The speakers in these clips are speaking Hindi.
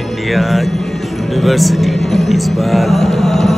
इंडिया यूनिवर्सिटी इस बार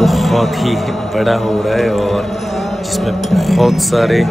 बहुत ही बड़ा हो रहा है और जिसमें बहुत सारे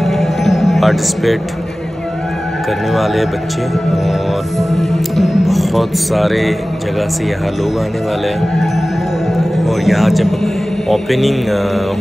पार्टिसिपेट करने वाले बच्चे और बहुत सारे जगह से यहाँ लोग आने वाले हैं। और यहाँ जब ओपनिंग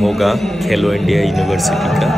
होगा खेलो इंडिया यूनिवर्सिटी का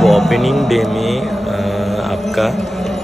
तो ओपनिंग डे में आपका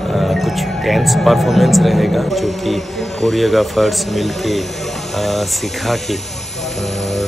कुछ डांस परफॉर्मेंस रहेगा, जो कि कोरियोग्राफर्स मिल के सिखा के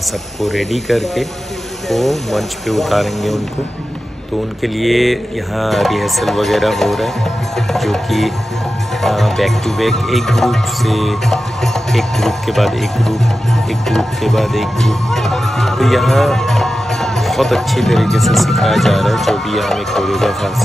सबको रेडी करके वो मंच पे उतारेंगे उनको। तो उनके लिए यहाँ रिहर्सल वगैरह हो रहा है, जो कि बैक टू बैक एक ग्रुप से, एक ग्रुप के बाद एक ग्रुप एक ग्रुप के बाद एक ग्रुप तो यहाँ बहुत अच्छी तरीके से सिखाया जा रहा है जो भी हमें कोरियोग्राफर्स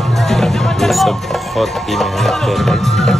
वो सब बहुत ही मेहनत कर रहे हैं।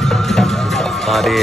हमारे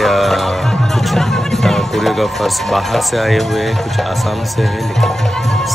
कुछ कोरियोग्राफर्स बाहर से आए हुए हैं कुछ आसाम से हैं लेकिन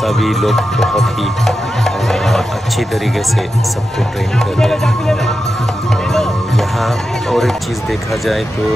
सभी लोग बहुत ही अच्छी तरीके से सबको ट्रेन कर रहे हैं। यहाँ और एक चीज़ देखा जाए तो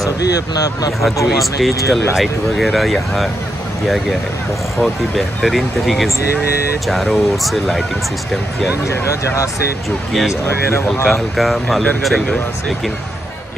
सभी अपना अपना यहाँ जो स्टेज का लाइट वगैरह यहाँ दिया गया है। बहुत ही बेहतरीन तरीके से चारों ओर से लाइटिंग सिस्टम किया गया है जहाँ से जो कि हल्का हल्का मालूम चल रहा है। लेकिन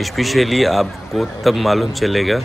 स्पेशली आपको तब मालूम चलेगा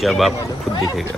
जब आपको खुद दिखेगा।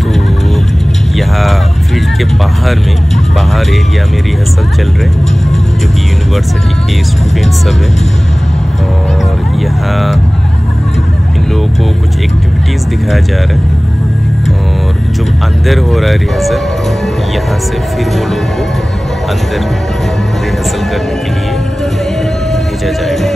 तो यहाँ फ़ील्ड के बाहर में बाहर एरिया में रिहर्सल चल रहे हैं जो कि यूनिवर्सिटी के स्टूडेंट्स सब हैं। और यहाँ लोगों को कुछ एक्टिविटीज़ दिखाया जा रहा है। और जो अंदर हो रहा है रिहर्सल यहाँ से फिर वो लोगों को अंदर रिहर्सल करने के लिए भेजा जाएगा।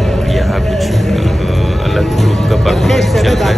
और यहाँ कुछ अलग ग्रुप का परफॉर्मेंस चल रहा है।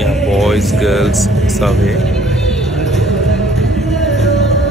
यहाँ बॉयज़ गर्ल्स सब है।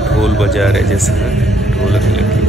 ढोल बजा रहे जैसा, ढोलक लगी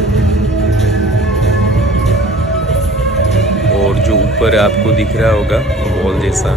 और जो ऊपर आपको दिख रहा होगा वॉल जैसा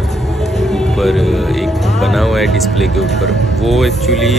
ऊपर एक बना हुआ है डिस्प्ले के ऊपर वो एक्चुअली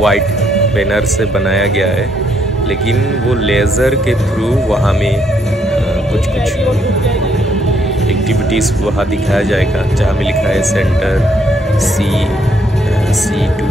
वाइट बैनर से बनाया गया है लेकिन वो लेज़र के थ्रू वहाँ में आ, कुछ कुछ एक्टिविटीज़ वहाँ दिखाया जाएगा जहाँ में लिखा है centre C C to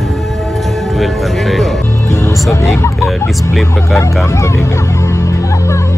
twelve hundred तो वो सब एक डिस्प्ले प्रकार काम करेगा।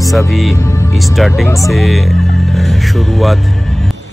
सभी स्टार्टिंग से शुरुआत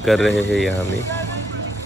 कर रहे हैं यहाँ में।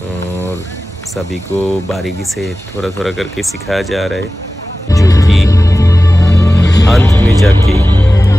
और सभी को बारीकी से थोड़ा थोड़ा करके सिखाया जा रहा है, जो कि अंत में जाके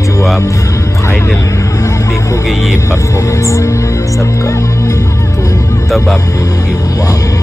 जो आप फाइनल देखोगे ये परफॉर्मेंस सबका तो तब आप बोलोगे, वाह!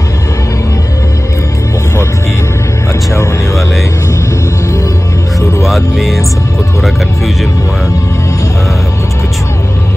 में सबको थोड़ा कन्फ्यूज़न हुआ आ, कुछ कुछ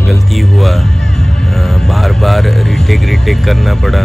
गलती हुआ आ, बार बार रीटेक रिटेक करना पड़ा।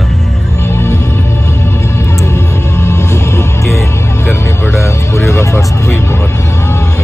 तो रुक रुक के करने पड़ा। कोरियोग्राफर्स को भी बहुत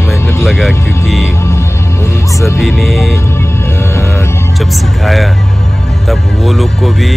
मेहनत लगा क्योंकि उन सभी ने आ, जब सिखाया तब वो लोग को भी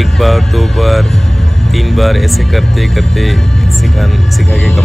एक बार दो बार तीन बार ऐसे करते करते सिखा सिखा के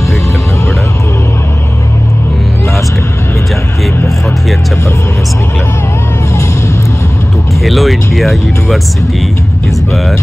खेलो इंडिया यूनिवर्सिटी इस बार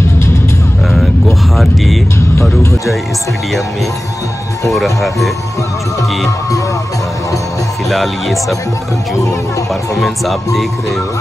गुवाहाटी हरुहजाई स्टेडियम में हो रहा है, जो कि फ़िलहाल ये सब जो परफॉर्मेंस आप देख रहे हो,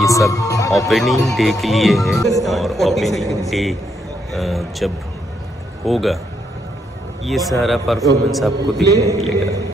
ये सब ओपनिंग डे के लिए है और ओपनिंग डे जब होगा, ये सारा परफॉर्मेंस आपको देखने मिलेगा।